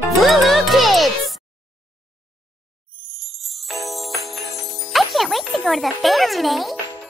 LooLoo Kids! I can't wait to go to the fair hmm. today.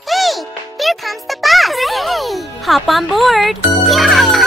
Hey, here comes the bus! Hooray! Hop on board! Yay!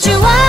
之外。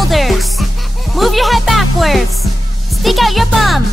shoulders. Move your head backwards. Stick out your bum.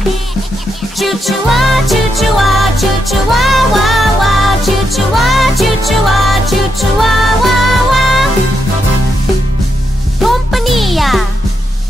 Choo-choo-wah, choo-choo-wah, choo-choo-wah, wah, wah. Choo-choo-wah, choo-choo-wah, choo-choo-wah, wah, wah. Pompanilla.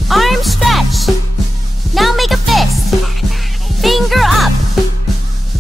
Arm stretch. Now make a fist. Finger up.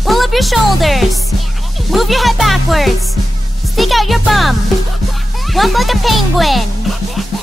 Pull up your shoulders. Move your head backwards. Stick out your bum. Walk like a penguin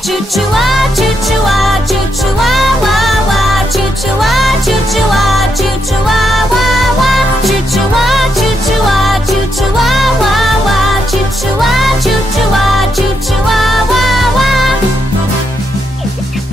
choo choo ah, choo choo ah, choo choo ah, wah wah, choo choo ah, choo choo ah, choo choo ah, wah wah, choo choo ah, choo choo ah, choo choo ah, wah wah, choo choo ah, choo choo ah, choo choo ah, wah wah.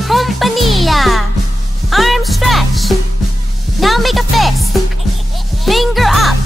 Compania, arm stretch. Now make a fist. Finger up.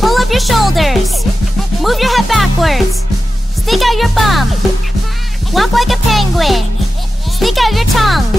Pull up your shoulders. Move your head backwards. Stick out your bum. Walk like a penguin. Stick out your tongue.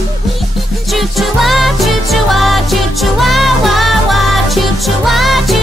Choo choo wah, choo choo wah, choo choo wah, wah wah, choo choo wah, choo.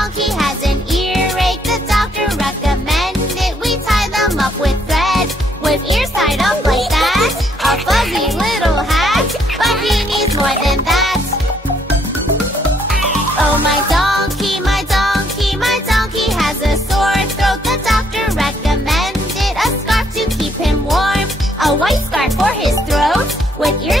Throat, with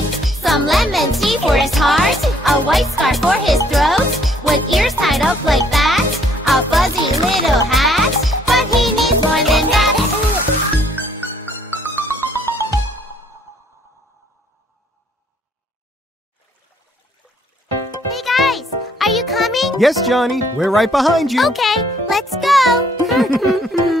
Yes, Johnny, we're right behind you. Okay, let's go.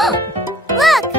Oh, look!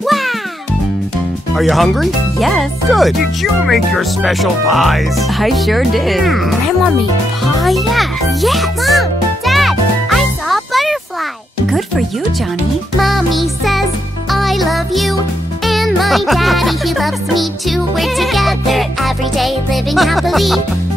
Wow! Are you hungry? Yes, Good. Did you make your special pies? I sure did. Hmm. Grandma made pie? Yes. Yes! Mom! Dad! I saw a butterfly. Good for you, Johnny. Mommy says I love you. And my daddy, he loves me too. We're together every day, living happily.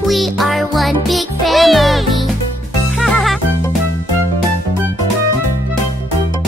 We are one big family.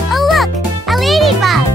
oh, look! A ladybug!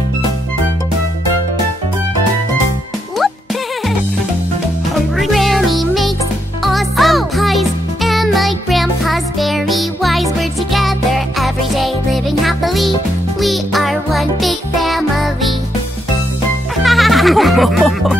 Whoop! Hungry? Granny makes awesome oh. pies, and my grandpa's very wise. We're together every day, living happily. We are one big family.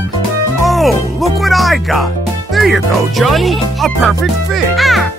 Oh, look what I got. There you go, Johnny. A perfect fit. ah,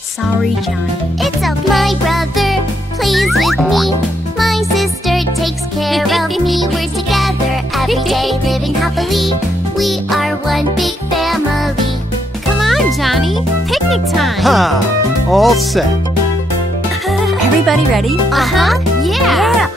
Sorry, Johnny. it's okay. My brother plays with me. My sister takes care of me. We're together every day, living happily. We are one big family. Come on, Johnny. Picnic time. Ha! All set. Everybody ready? Uh huh. Yeah.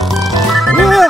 Yeah.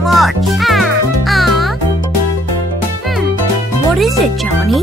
Much. Ah. Hmm, What is it, Johnny?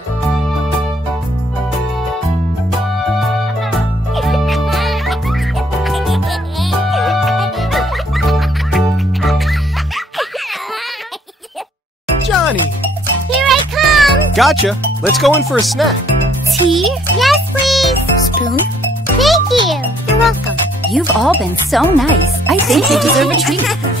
Let's go in for a snack. Tea? Yes, please. Spoon? Thank you. You're welcome. You've all been so nice. I think you deserve a treat.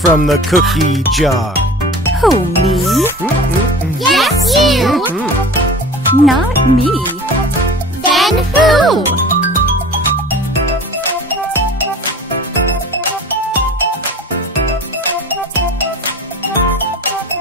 from the cookie jar? Who, me? Yes, you! Not me. Then who?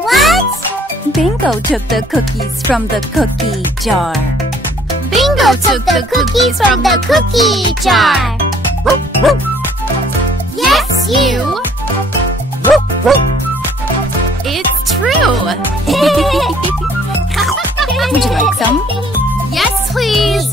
What? Bingo took the cookies from the cookie jar. Bingo took the cookies from the cookie jar. Yes, you! some? Yes, please!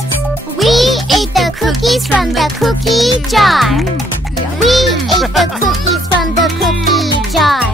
We ate the cookies from the cookie jar. Mm, we ate the cookies from the cookie jar.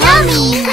Yummy!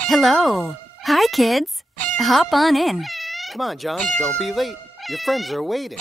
Hello. Hi, kids. Hop on in. Come on, John. Don't be late. Your friends are waiting.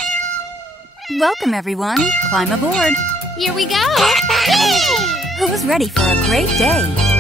Welcome, everyone. Climb aboard. Here we go. Who's ready for a great day?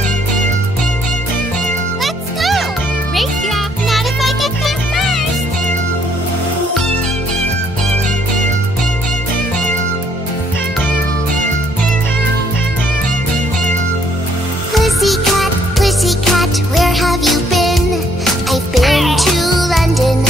Pussycat, pussycat, where have you been? I've been to London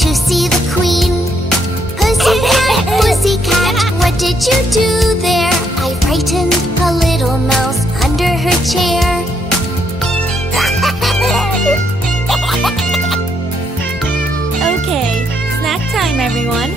to see the Queen. Pussycat, pussycat, what did you do there? I frightened a little mouse under her chair. okay, snack time, everyone.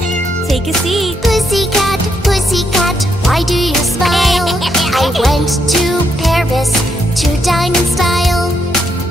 Take a seat. Pussycat, pussycat, why do you smile? I went to Paris to dine in style.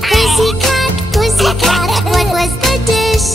Pussycat, pussycat, what was the dish?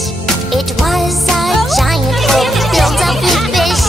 It was a giant bowl filled up with fish.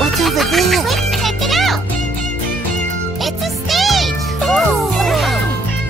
What's over there? Let's check it out. It's a stage. Ooh.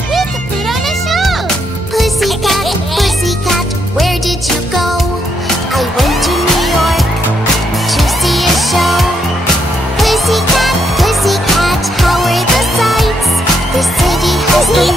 We have to put on a show. Pussycat, pussycat, where did you go?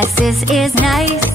My sis is nice.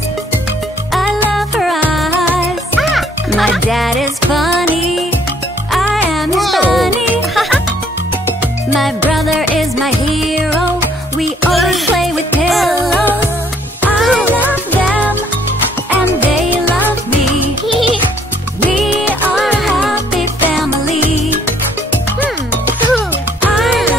I love her eyes. Ah, My ah. dad is fun.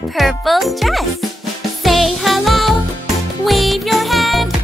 purple dress. Say hello, wave your hand.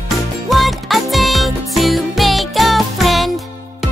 What a day to make a friend.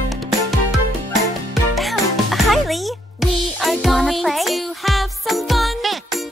Hi, Lee. we are going to have some fun.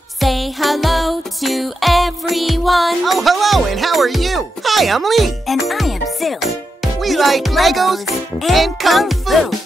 Say hello to everyone. Oh, hello, and how are you? Hi, I'm Lee. And I am Sue. We, we like Legos, Legos and Kung Fu.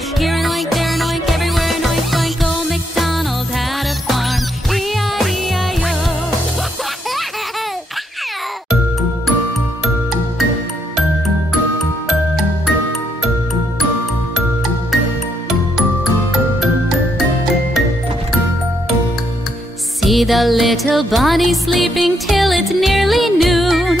Little bunny sleeping till it's nearly noon.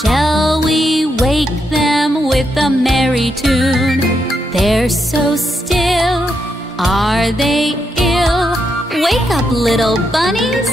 Shall we wake them with a merry tune? They're so still, are they ill? Wake up, little bunnies.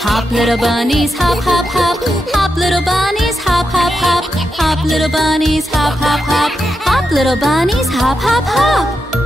Hop, little bunnies, hop, hop, hop. Hop, little bunnies, hop, hop, hop. Hop, little bunnies, hop, hop, hop. Hop, little bunnies, hop, hop, hop.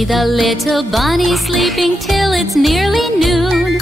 see the little bunny sleeping till it's nearly noon.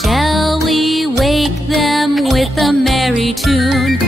Shall we wake them with a merry tune?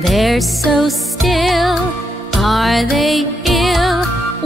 They're so still, are they ill?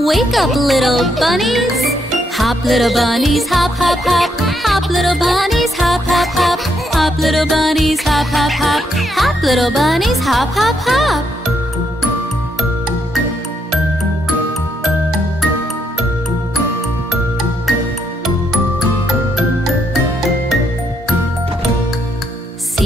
Wake up, little bunnies! Hop, little bunnies, hop, hop, hop. Hop, little bunnies, hop, hop, hop. Hop, little bunnies, hop, hop, hop. Hop, little bunnies, hop, hop, hop.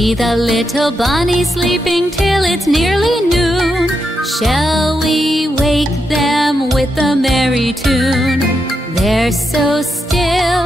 see the little bunny sleeping till it's nearly noon. Shall we wake them with a merry tune? They're so still,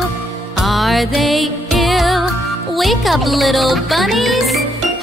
are they ill? Wake up, little bunnies!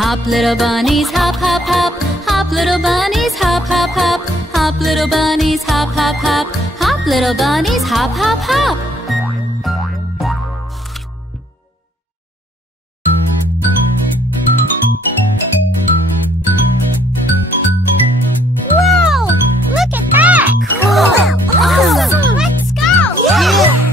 Hop, little bunnies, hop, hop, hop. Hop, little bunnies, hop, hop, hop. Hop, little bunnies, hop, hop, hop. Hop, little bunnies, hop, hop, hop.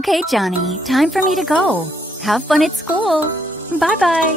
Okay, Johnny, time for me to go. Have fun at school. Bye-bye.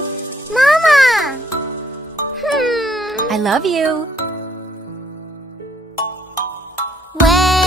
Mama! Hmm. I love you. When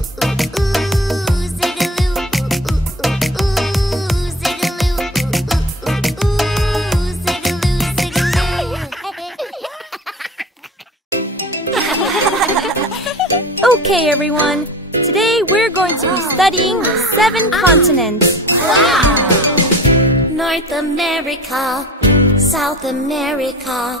America,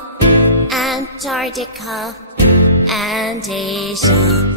Antarctica, and Asia,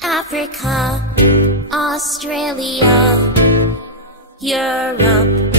Africa, Australia, Europe.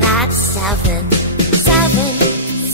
That's seven, seven,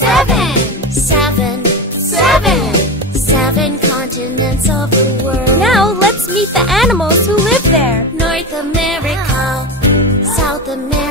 seven, seven, seven, seven continents of the world. Now let's meet the animals who live there. North America, South America.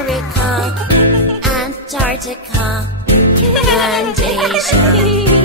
Antarctica. Plantation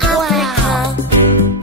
Africa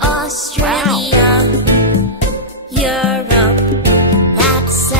Australia Europe That's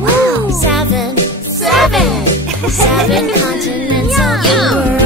Wow continents of the world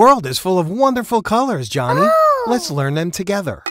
world is full of wonderful colors, Johnny. Oh. Let's learn them together.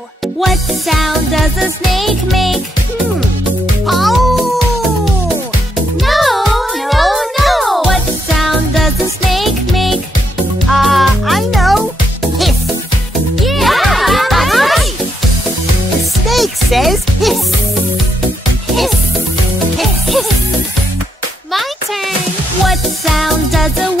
What sound does a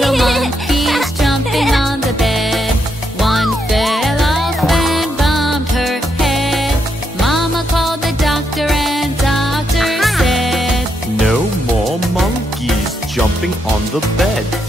The monkeys jumping on the bed. One fell off and bumped her head. Mama called the doctor and doctor said, No more monkeys jumping on the bed.